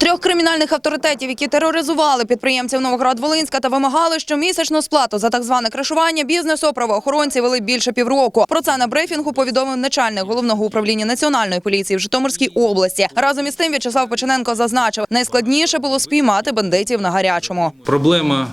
Трьох кримінальних авторитетів, які тероризували підприємців Новоград-Волинська та вимагали щомісячну сплату за так зване кришування бізнесу, правоохоронці вели більше півроку. Про це на брифінгу повідомив начальник головного управління національної поліції в Житомирській області. Разом із тим В'ячеслав Печененко зазначив, найскладніше було спіймати бандитів на гарячому. Проблема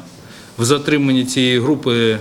в затриманні цієї групи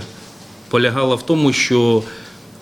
полягала в тому, що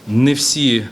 не всі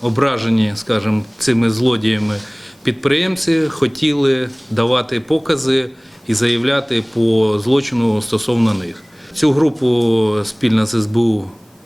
ображені, скажімо, цими злодіями підприємці хотіли давати покази і заявляти по злочину стосовно них. Цю групу спільно з СБУ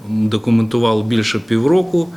документувало більше півроку,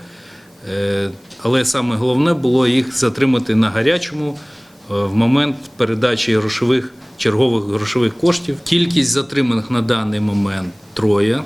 е, але саме головне було їх затримати на гарячому е, в момент передачі грошових чергових грошових коштів. Кількість затриманих на даний момент троє.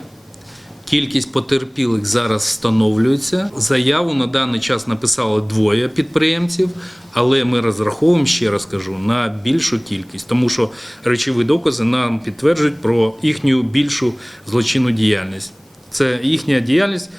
Кількість потерпілих зараз встановлюється. Заяву на даний час написали двоє підприємців, але ми розраховуємо ще раз кажу на більшу кількість, тому що речові докази нам підтверджують про їхню більшу злочинну діяльність. Це їхня діяльність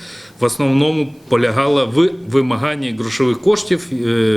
в основному полягала в вимаганні грошових коштів, е,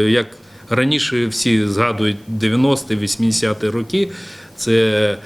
як раніше всі згадують 90-80-ті роки. Це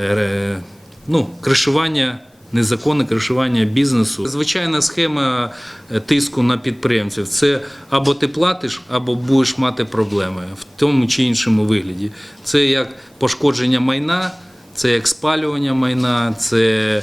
е, ну, кришування. Незаконне кришування бізнесу. Звичайна схема е, тиску на підприємців це або ти платиш, або будеш мати проблеми в тому чи іншому вигляді. Це як пошкодження майна, це як спалювання майна, це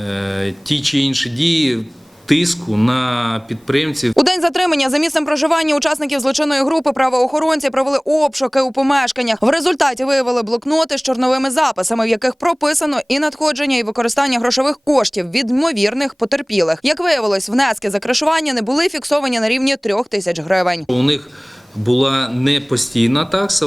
е, ті чи інші дії тиску на підприємців. У день затримання за місцем проживання учасників злочинної групи правоохоронці провели обшуки у помешканнях. В результаті виявили блокноти з чорновими записами, в яких прописано і надходження, і використання грошових коштів від ймовірних потерпілих. Як виявилось, внески за кришування не були фіксовані на рівні трьох тисяч гривень. У них була не постійна такса,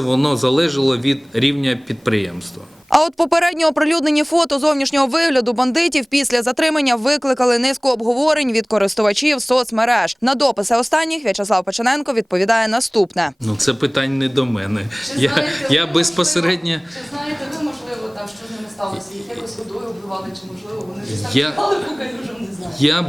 воно залежало від рівня підприємства. А от попередньо оприлюднені фото зовнішнього вигляду бандитів після затримання викликали низку обговорень від користувачів соцмереж. На дописи останніх В'ячеслав Печененко відповідає наступне. Ну це питань не до мене. Чи Я, знаєте я ви, безпосередньо. Чи знаєте ви, можливо, там, що з ними сталося? Їх якось водою обливали, чи можливо вони Я- по калюжам, не знаю. Я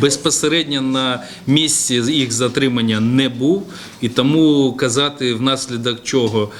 безпосередньо на місці їх затримання не був, і тому казати внаслідок чого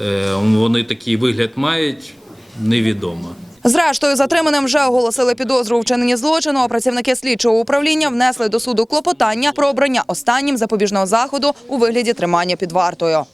е, вони такий вигляд мають, невідомо. Зрештою, затриманим вже оголосили підозру у вчиненні злочину. Працівники слідчого управління внесли до суду клопотання про обрання останнім запобіжного заходу у вигляді тримання під вартою.